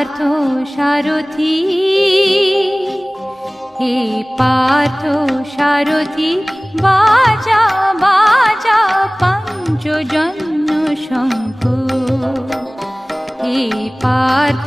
পার্থ সারথি। হে পার্থ সারথি, বাজা বাজা পঞ্চজন্য শঙ্খ। হে পার্থ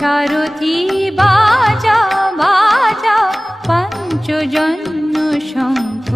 সারথি, বাজা বাজা পঞ্চজন্য শঙ্খ।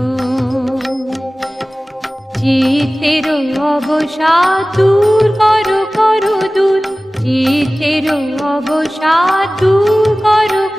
চিত্তের অবসা দূর করো করো ी অবসাদু तु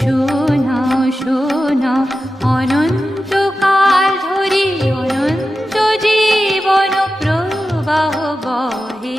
শোনাও শোনাও। অনন্তকাল ধরে অনন্ত জীবন প্রবাহ বহে।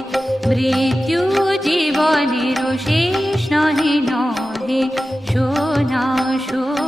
মৃত্যু জীবনের শেষ নহে নহে। শোনাও শোনাও।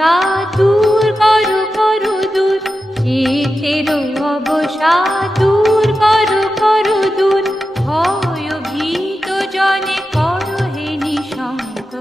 আশা দূর করো করো দূর শীতের অবসা দূর করো করো দূর ভয় ভীত জনে করো হে নিঃশঙ্ক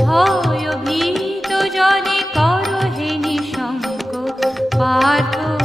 ভয় ভীত জনে করো হে নিঃশঙ্ক পার্থ